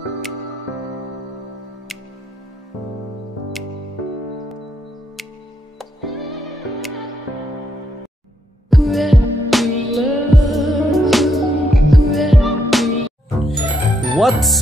What's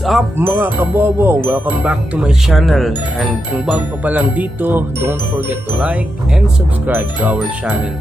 up mga kabobo? Welcome back to my channel and kung bago pa pa lang dito, don't forget to like and subscribe to our channel.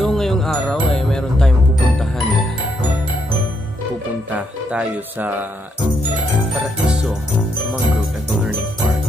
So ngayong araw ay eh, meron tayong pupuntahan. Pupunta tayo sa Paraiso Mangrove Eco Learning Park.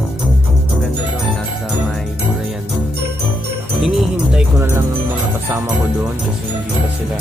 Maganda doon, nasa may Burayan. Hinihintay ko na lang ng mga kasama ko doon kasi hindi pa sila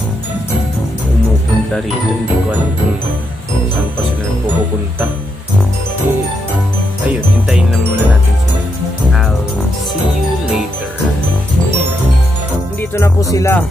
pumupunta rito. Hindi ko alam kung saan pa sila pupunta. Eh, ayun, hintayin lang muna natin sila. I'll see you later. Dito na po sila.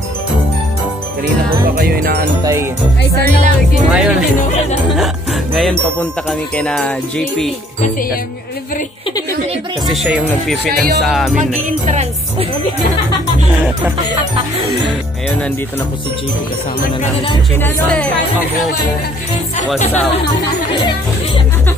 Kanina po ba kayo inaantay? Ay, sorry lang. Ngayon, ngayon papunta kami kay na JP. Kasi yung libre. Kasi siya yung nagpifinance sa amin. Mag-entrance. Ngayon, nandito na po si JP. Kasama na namin si JP. What's up?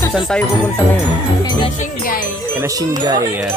Saan tayo pupunta ngayon? Kaya Shinggay. Kaya na Shinggay. ah.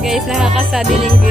Guys, nakakasadi linggo.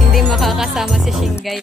Hindi makakasama si Shinggay.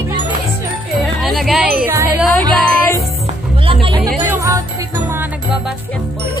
Ano guys? Hello guys! Wala Ano kayo ba yung outfit ng mga nagbabasketball?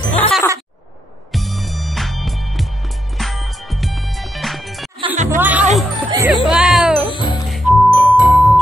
Wow!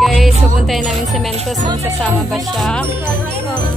Guys, pupuntahin namin si Mentos kung sasama ba siya.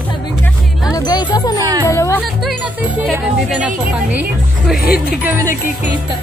Sabing. Ano guys, asan na yung dalawa? Na to siya. Nandito na po kami. Hindi kami nakikita.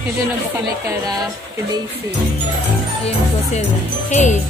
Dito na po kami kara kay Daisy. Ayun po sila. Hey!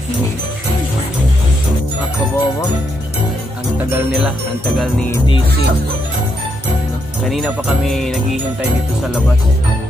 Mga kabobo. Ang tagal nila. Ang tagal ni DC. Kanina pa kami naghihintay dito sa labas.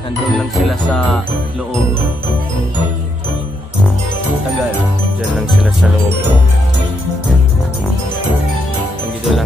Nandun lang sila sa loob. Tagal. Diyan lang sila sa loob.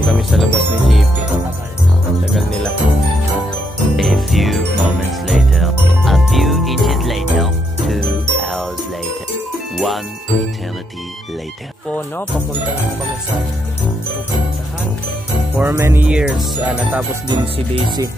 Lang kami sa labas ni JP. Tagal nila. A few moments later, a few inches later, two hours later, one eternity later. po, no? Papunta na po kami sa pupuntahan. For many years, ah, natapos din si Daisy.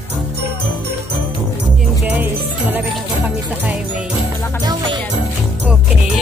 Yun guys, malapit na po kami sa highway. Wala kami sa Okay.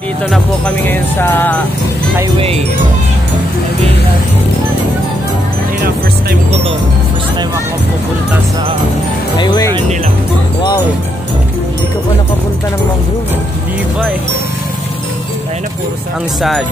Dito na po kami ngayon sa highway. Ayun na, first time ko to. First time ako pupunta sa highway. nila. Wow. Hindi ka pa nakapunta ng mangrove. Hindi pa eh. Tayo na puro sa... Ang sad.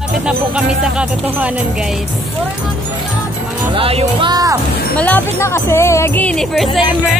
Malapit na po kami sa katotohanan guys. Malayo pa! Malapit na kasi. Again, eh, first timer.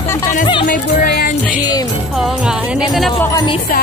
Punta na sa may Burayan Gym. Oo nga. Nandito na po kami sa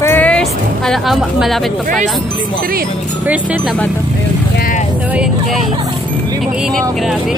first, ala, ah, ma- malapit pa pala. Street. First street na ba to? Yeah. So, ayun guys. Nag-init, grabe.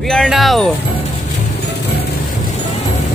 We are now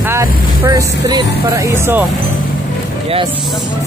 at First Street, Paraiso. Yes,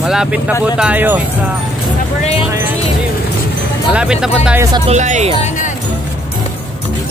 malapit na po tayo. Malapit na po tayo sa tulay.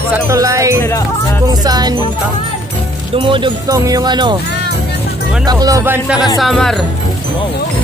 Sa tulay kung saan dumudugtong yung ano, Tacloban sa Kasamar.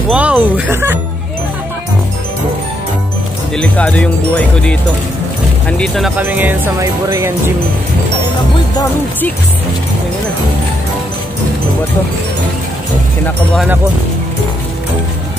Wow! Delikado yung buhay ko dito. Andito na kami ngayon sa may Burayan Gym. Ayun na boy, daming chicks. Ayun na. Ano ba to? Kinakabahan ako.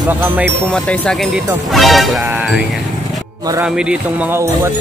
Baka may pumatay sa akin dito. Joke lang. Marami ditong mga uwat.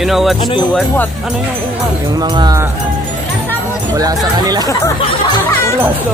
You know what's uwat? uwat? Ano yung uwat? Yung mga wala sa kanila. wala sa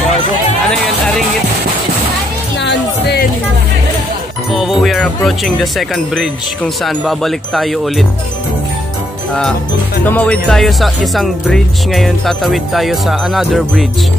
Gago. Ano yun? Aringit. Nonsense. Povo, we are approaching the second bridge kung saan babalik tayo ulit. Ah, tumawid tayo sa isang bridge ngayon, tatawid tayo sa another bridge.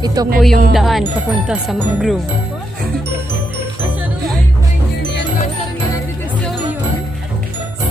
Ito po yung daan papunta sa mangrove.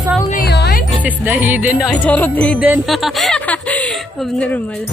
So ngayon, This is the hidden. Ay, charot hidden. Abnormal.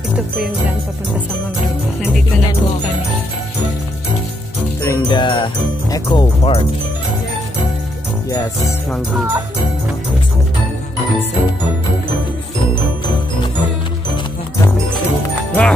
Ito po yung daan papunta sa mga Nandito na po kami. Entering the Echo Park. Yes, mangrove. Ah!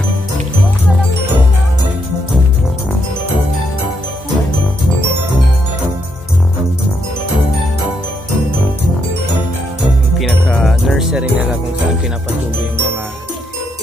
Yung pinaka-nursery nila kung saan pinapatubo yung mga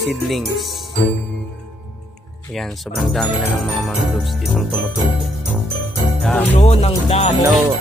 seedlings. Yan, sobrang dami na ng mga mangroves ditong tumutubo. Puno ng dahon. Hello,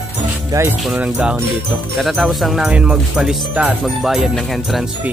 guys, puno ng dahon dito. Katatapos lang namin magpalista at magbayad ng entrance fee.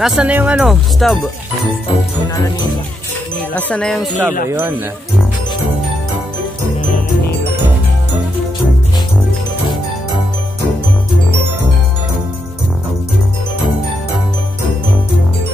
Nasaan na yung ano, stub? Nasaan na yung stub? Ayun.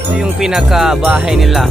Ito yung pinaka-bahay nila.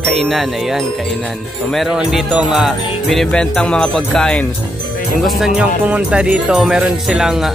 Kainan, ayan, kainan. So meron dito nga binibentang mga pagkain. Kung gusto niyo pumunta dito, meron silang ah,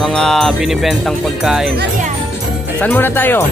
mga binibentang pagkain. Saan muna tayo?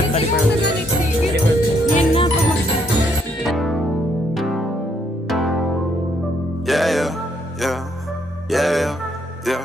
Yeah, yeah, yeah, yeah, yeah,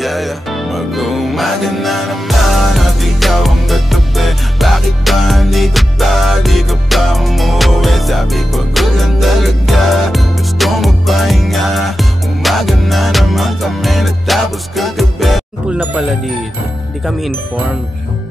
yeah, yeah. Mag-umaga na naman at ikaw ang katabi Bakit ba ka pa, di ka pa umuwi Sabi pagod lang talaga, gusto mo pahinga Umaga na naman kami natapos kagabi Pool na pala dito. Di kami informed.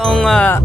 Itong ah,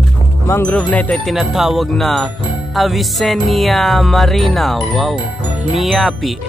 mangrove na ito ay tinatawag na Avicennia marina. Wow. Miyapi.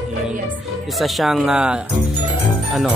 Isa siyang ah, ano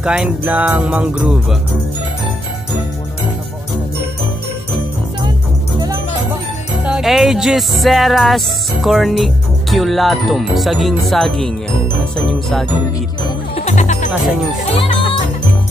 kind ng mangrove. Aegiceras corniculatum. Saging-saging. Nasaan yung saging dito? Nasaan yung...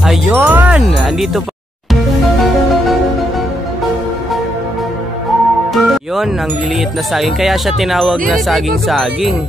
Ayun! Andito pa. Yun, ang liliit na saging. Kaya siya tinawag na saging-saging.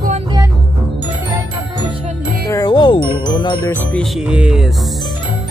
There, whoa! Another species is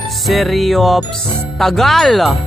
Seriops tagal.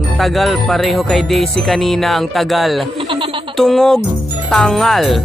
Ang tagal pareho kay Daisy kanina ang tagal. Tungog tangal.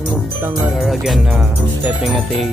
Tungog tangal. Or again, uh, stepping at a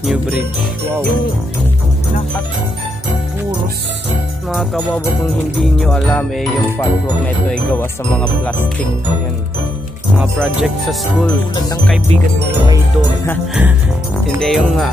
new bridge. Wow. Lahat puros. Mga kababo kung hindi nyo alam eh, yung patwalk na ito ay gawa sa mga plastic. Yan. Mga project sa school. Tulad ng kaibigan mo may doon. Hindi yung nga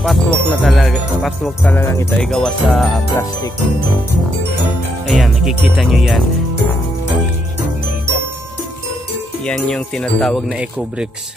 patwalk na talaga, patwalk talaga ito ay gawa sa plastic. Ayan, nakikita nyo yan. Yan yung tinatawag na eco bricks.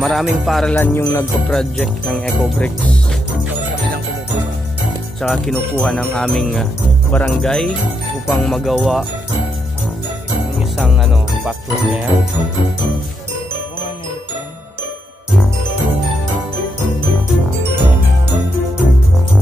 Maraming paaralan yung nagpo-project ng eco bricks. Tsaka kinukuha ng aming ah, barangay upang magawa ng isang ano, patwalk na yan.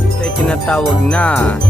Ito ay tinatawag na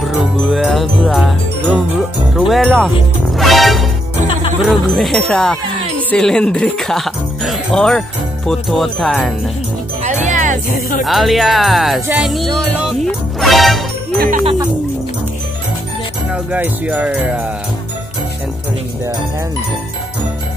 Bruguera Bru- Bruguera Bruguera cylindrica or putotan Alias! alias. Jenny! now guys we are uh, entering the end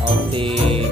of the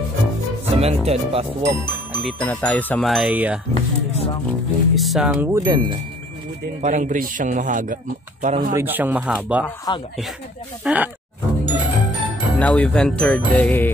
cemented pathwalk. Andito na tayo sa may uh, isang wooden parang bridge siyang mahaga parang bridge siyang mahaba. Now we've entered the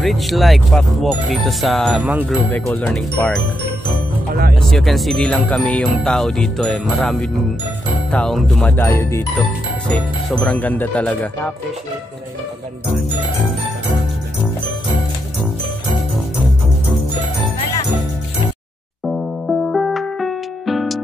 bridge like pathwalk dito sa Mangrove Eco Learning Park as you can see di lang kami yung tao dito eh. Maraming taong dumadayo dito. Kasi sobrang ganda talaga. Na-appreciate nila yung kagandahan.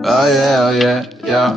Oh yeah, oh yeah, yeah.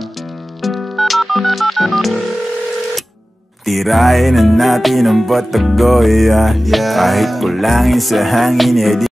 Tirahin na natin ang batago, yeah. Kahit kulangin sa hangin, eh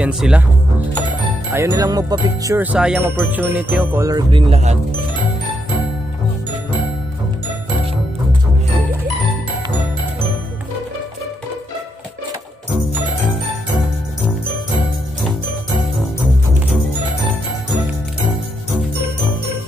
Yan sila. Ayaw nilang magpa-picture. Sayang opportunity o color green lahat.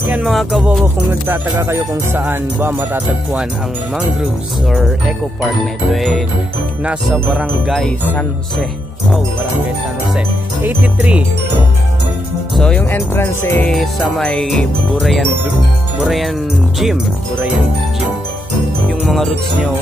Yan mga kabobo kung nagtataka kayo kung saan ba matatagpuan ang mangroves or eco park na ito eh, nasa barangay San Jose Oh, Barangay San Jose. 83. So, yung entrance eh sa may Burayan, Burayan Gym. Burayan Gym. Yung mga roots nyo,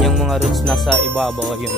yung mga roots nasa ibabaw yung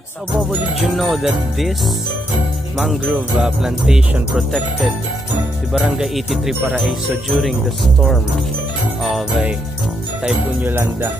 So, Bobo, did you know that this mangrove uh, plantation protected the Barangay 83 Paraiso during the storm of uh, Typhoon Yolanda?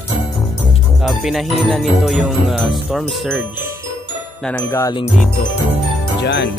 Uh, pinahina nito yung uh, storm surge na nanggaling dito. Diyan.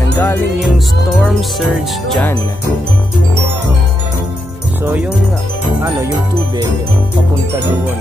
Nanggaling yung storm surge dyan. So, yung ano, yung tubig papunta doon.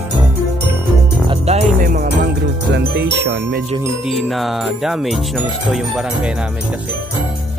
At dahil may mga mangrove plantation, medyo hindi na damage ng gusto yung barangay namin kasi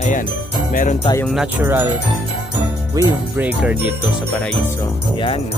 ayan, meron tayong natural wave breaker dito sa Paraiso. Yan.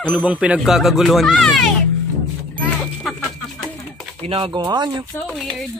Ano bang pinagkakaguluhan nito? Ginagawa niyo. So weird.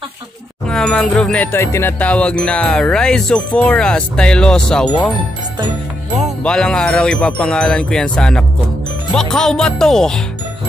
Mga mangrove na ito ay tinatawag na Rhizophora stylosa. Wow. Style. Wow. Balang araw ipapangalan ko yan sa anak ko. Bakaw ba to?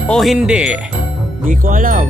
O hindi? Di ko alam.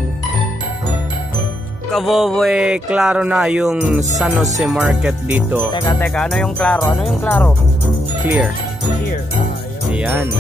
Kabobo eh, klaro na yung San Jose Market dito. Teka, teka. Ano yung klaro? Ano yung klaro? Clear. Here. Ayan.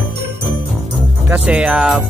Kasi ah,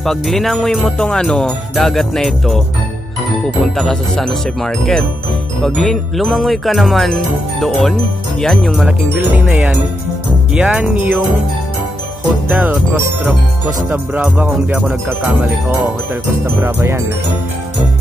pag linangoy mo tong ano, dagat na ito, pupunta ka sa San Jose Market. Pag lumangoy ka naman doon, yan yung malaking building na yan, yan yung Hotel Costa, Costa Brava kung di ako nagkakamali. Oo, Hotel Costa Brava yan.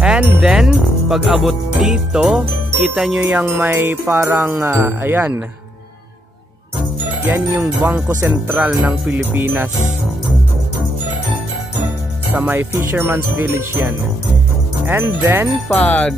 And then, pag abot dito, kita nyo yung may parang, ah, ayan, yan yung Bangko Sentral ng Pilipinas. Sa may Fisherman's Village yan. And then, pag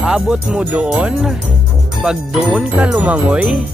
abot mo doon, pag doon ka lumangoy,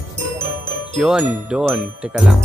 yun, doon. Teka lang.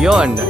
Yun.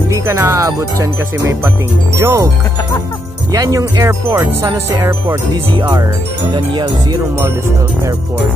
Hindi ka naaabot dyan kasi may pating. Joke! Yan yung airport, San Jose Airport, DZR. Daniel Zero Maldes Airport.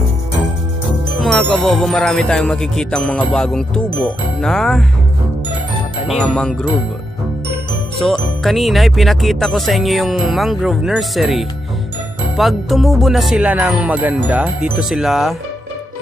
Mga kabobo, marami tayong makikitang mga bagong tubo na mga mangrove. So, kanina ipinakita ko sa inyo yung mangrove nursery. Pag tumubo na sila ng maganda, dito sila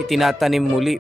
itinatanim muli.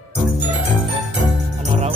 Ano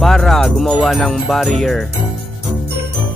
para gumawa ng barrier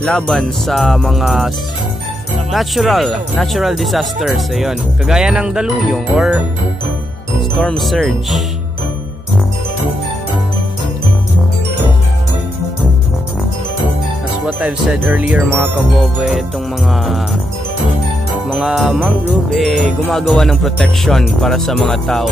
laban sa mga natural natural disasters. Ayun. Kagaya ng daluyong or storm surge what I've said earlier mga kabobo eh, itong mga mga mangrove eh gumagawa ng protection para sa mga tao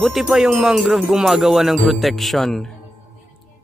buti pa yung mangrove gumagawa ng protection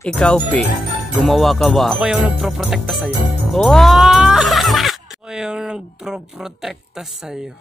ikaw, Pi, gumawa ka ba? Ako yung nagpro-protekta sa'yo. Oh! Ako yung nagpro-protekta sa'yo.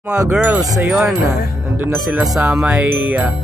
Mga girls, ayun, nandun na sila sa may ah,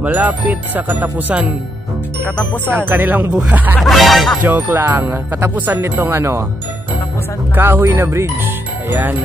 malapit sa katapusan ng Katapusan. kanilang buhay. Joke lang. Katapusan nitong ano, Katapusan lang. kahoy na bridge. Ayan.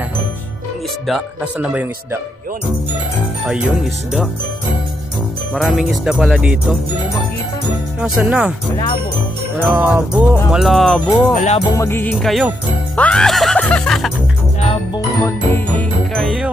Yung isda. Nasaan na ba yung isda? Yun. Ayun, isda. Maraming isda pala dito. Hindi mo makita. Nasaan na? Malabo. Malabo, malabo. Malabong magiging kayo. Malabong magiging kayo.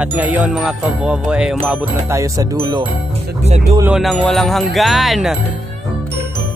At ngayon mga kabobo eh umabot na tayo sa dulo. Sa dulo, ng walang hanggan.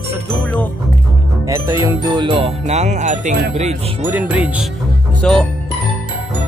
Sa dulo. Ito yung dulo ng ating bridge, wooden bridge. So,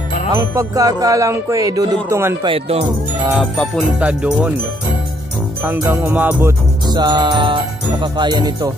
ang pagkakalam ko eh dudugtungan pa ito ah, papunta doon hanggang umabot sa makakaya nito.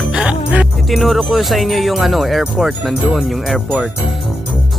Itinuro ko sa inyo yung ano, airport, nandoon yung airport.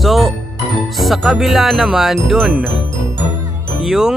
So, sa kabila naman dun, yung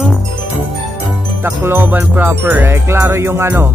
Tacloban proper, eh, klaro yung ano,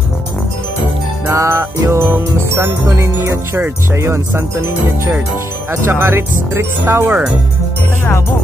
na yung Santo Niño Church, ayun, Santo Niño Church. At saka Ritz, Ritz Tower. Malabo.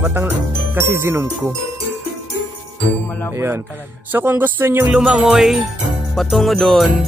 Batang, kasi zinum ko. Ayun. So kung gusto nyong lumangoy, patungo doon,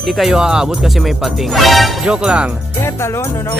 di kayo aabot kasi may pating. Joke lang. Kaya talon, no, no.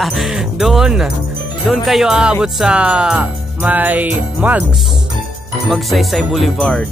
doon, doon kayo aabot sa may Mugs, Magsaysay Boulevard.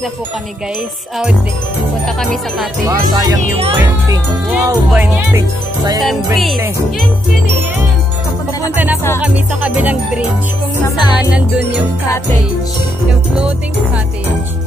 na po kami guys. Oh, di. Punta kami sa cottage. Ah, sayang yung 20. Wow, 20. Sayang yung 20. Yan, yun eh, yan. Pupunta na po kami sa kabilang bridge kung saan nandun yung cottage. Yung floating cottage.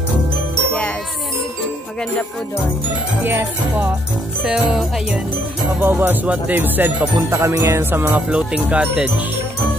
Maganda po doon. Yes po. So, ayun. Above us what they've said, papunta kami ngayon sa mga floating cottage.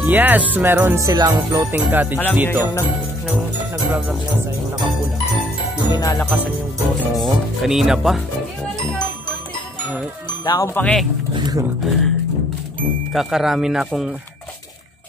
Yes, meron silang floating cottage Alam niyo dito. yung nag, nag, nag-vlog lang sa yung nakapula. Yung inalakasan yung boses. Oo, kanina pa. Wala akong pake. Kakarami na akong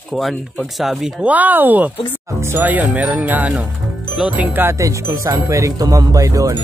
kuan pagsabi. Wow! Pagsabi. So ayun, meron nga ano, floating cottage kung saan pwedeng tumambay doon.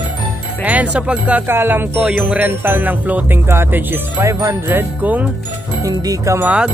And sa pagkakalam ko, yung rental ng floating cottage is 500 kung hindi ka mag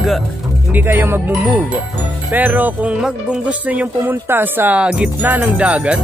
hindi kayo magmo-move. Pero kung mag kung gusto niyo pumunta sa gitna ng dagat,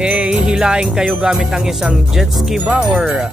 eh hihilain kayo gamit ang isang jet ski ba or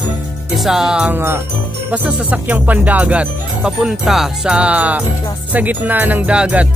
isang ah, basta sasakyang pandagat papunta sa sa gitna ng dagat.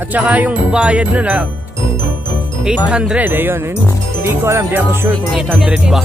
At saka yung bayad nila 800 eh yun. Hindi ko alam, di ako sure kung 800 ba.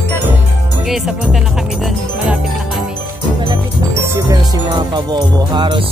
Guys, papunta na kami doon. Malapit na kami. Malapit na. As you can see mga kabobo, halos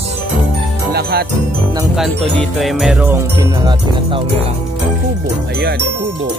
lahat ng kanto dito ay merong pinaka tinatawag nilang kubo. Ayan, kubo.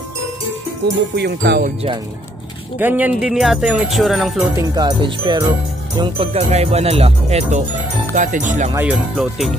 Kubo po yung tawag dyan. Ganyan din yata yung itsura ng floating cottage pero yung pagkakaiba nila, eto, cottage lang, ayun, floating.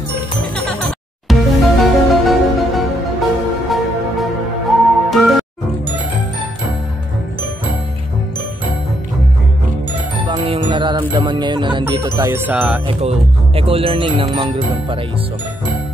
Ngayon na nandito tayo sa eco eco learning ng Mangrove ng Paraiso.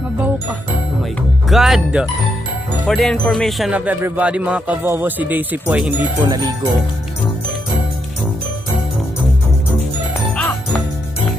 Mabaw ka. Oh my God! For the information of everybody, mga kavovo, si Daisy po ay hindi po naligo.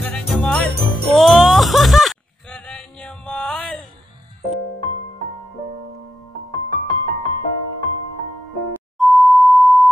Karan niya mahal. Oh! Karan niya mahal.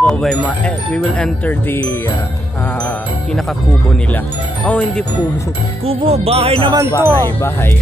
Bobay, ma eh, we will enter the uh, uh, pinaka-kubo nila. Oh, hindi kubo. Kubo, bahay Ah, naman to. Bahay, bahay.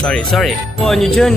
Sorry, sorry. Po, nyo dyan.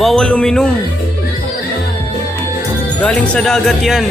Bawal uminom. Galing sa dagat yan.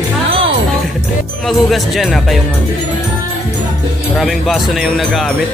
Magugas dyan ha, kayong mag... Maraming baso na yung nagamit.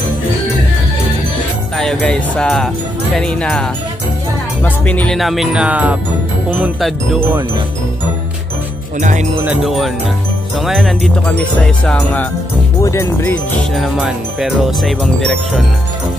Tayo guys, sa kanina, mas pinili namin na pumunta doon. Unahin muna doon. So ngayon nandito kami sa isang ah, wooden bridge na naman pero sa ibang direction.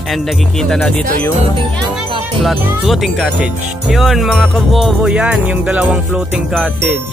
And nakikita na dito yung flat, floating cottage. Yun mga kabobo yan, yung dalawang floating cottage.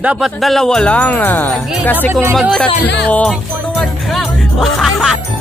Dapat dalawa lang. ah. Kasi kung magtatlo,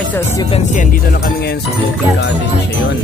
Guys, as you can see, andito na kami ngayon sa floating cottage. Ayun.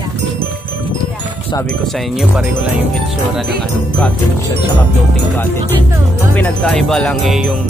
Sabi ko sa inyo, pareho lang yung itsura ng ano, cottage at saka floating cottage. Ang pinagkaiba lang eh yung,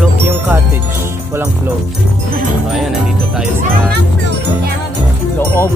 yung cottage, walang float. So, ayan, nandito tayo sa loob.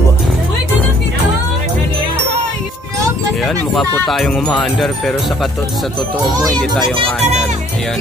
Ayan, mukha po tayong umaandar pero sa, sa totoo po hindi tayo umaandar. Ayan.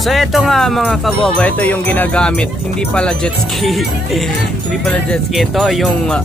So ito nga mga kaboba, ito yung ginagamit. Hindi pala jet ski. hindi pala jet ski. Ito yung uh,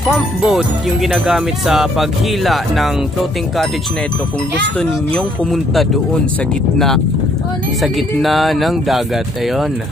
pump boat yung ginagamit sa paghila ng floating cottage na ito kung gusto ninyong pumunta doon sa gitna sa gitna ng dagat. Ayun.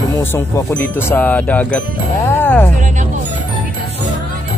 Lumusong po ako dito sa dagat. Ah!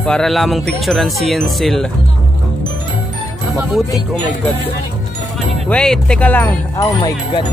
Para lamang picturean si Yensil. Maputik, oh my god. Wait, teka lang. Oh my god.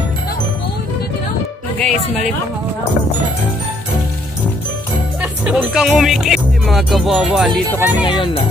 Guys, mali ako. Huwag kang umikip. Mga kabobo, andito kami ngayon na.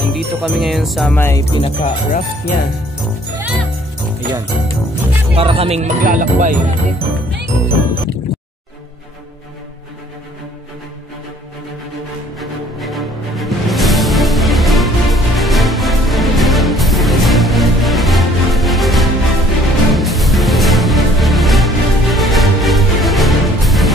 Andito kami ngayon sa may pinaka-raft niya. Ayan. Para kaming maglalakbay.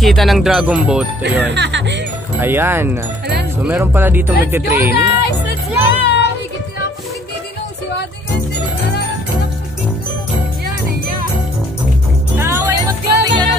Makakita ng Dragon Boat. Ayun. Ayan. So meron pala dito magte-training. Guys, let's go!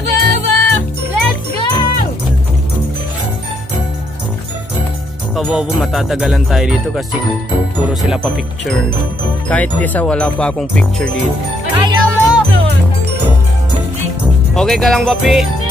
Baba! Let's go! Kabobo, matatagalan tayo dito kasi puro sila pa picture. Kahit isa, wala pa akong picture dito. Ayaw mo! Okay ka lang, Papi?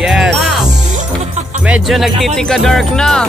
Yes. Medyo nagtitika dark na.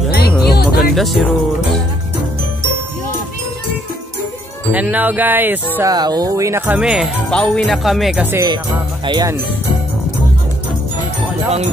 Yan, oh, maganda si Rose. And now guys, uh, uuwi na kami. Pauwi na kami kasi, ayan. Mukhang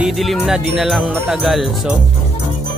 didilim na, di na lang matagal. So,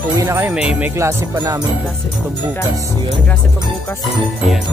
uwi na kayo. May, may klase pa namin klase pagbukas. Klase pagbukas. Ayan.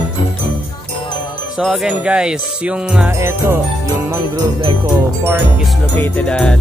So again guys, yung uh, eto, yung Mangrove Eco Park is located at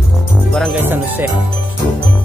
Barangay San Jose.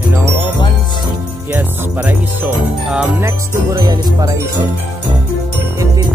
You know? Yes, Paraiso. Um, next to Burayan is Paraiso. It is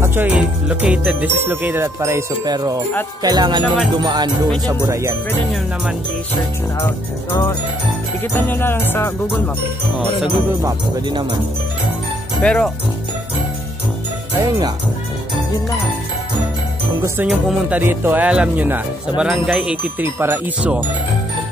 actually located, this is located at Paraiso pero at kailangan mong dumaan doon sa Burayan. Pwede nyo naman i-search out. So, ikita nyo na lang sa Google Map. Oh, sa Google Maps, pwede naman. Pero, ayun nga, yun na. Kung gusto nyo pumunta dito, ay alam nyo na, sa Barangay 83 Paraiso,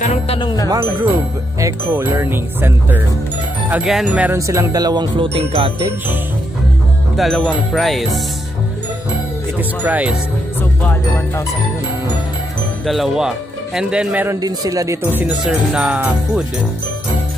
Tanong-tanong na lang. Mangrove Eco Learning Center. Again, meron silang dalawang floating cottage, dalawang price. It is priced. So, bali 1,000 yun. Dalawa. And then, meron din sila ditong sinaserve na food.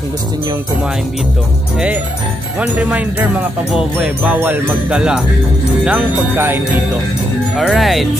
Kung gusto nyong kumain dito. Eh, one reminder mga kabobo eh, bawal magdala ng pagkain dito. Alright.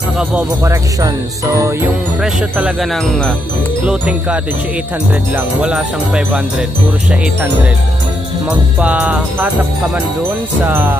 Mga kabobo correction. So, yung presyo talaga ng uh, floating cottage, 800 lang. Wala siyang 500. Puro siya 800. Magpahatak ka man doon sa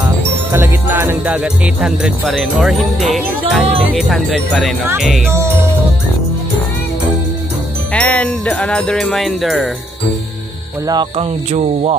kalagitnaan ng dagat, 800 pa rin. Or hindi, kahit hindi, 800 pa rin. Okay. And another reminder, Wala kang jowa.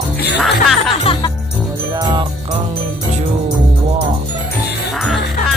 Wala kang jowa.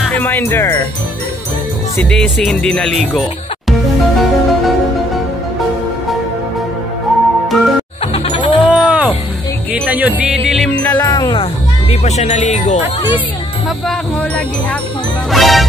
reminder, si Daisy hindi naligo. Oh! Kita nyo, didilim na lang. Hindi pa siya naligo. At least, mabango lagi hap, mabango.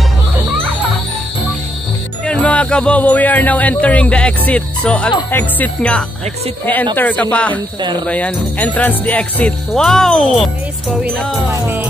Mga kabobo, we are now entering the exit. So, exit nga. Exit E-enter ka pa. Enter. Ano ba yan? Entrance the exit. Wow! Guys, pauwi na po kami.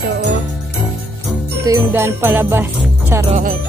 So, ito yung daan palabas. Charot.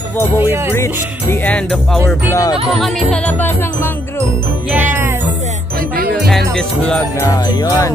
Kabobo, we've reached the end of our Dito vlog. na po kami sa labas ng mangrove. Yes! We will end this vlog na. Yun.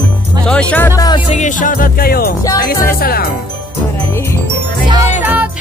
So, shoutout. Sige, shoutout kayo. Nag-isa-isa lang. Out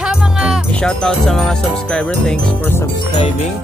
ha mga Shoutout sa mga subscriber. Thanks for subscribing.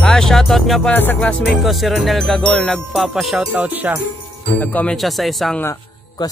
Ah, shoutout nga pala sa classmate ko, si Ronel Gagol. Nagpapa-shoutout siya. Nag-comment siya sa isang ah,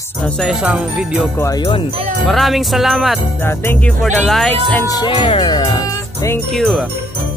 sa isang video ko. Ayun. Maraming salamat. Ah, thank you for the likes and share. Thank you.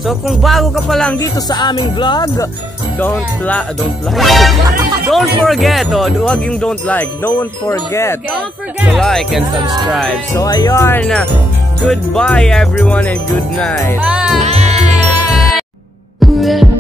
So kung bago ka pa lang dito sa aming vlog, don't la don't like. don't forget, oh, wag yung don't like. Don't forget. Don't forget. to like and subscribe. So ayun, goodbye everyone and good night. Bye!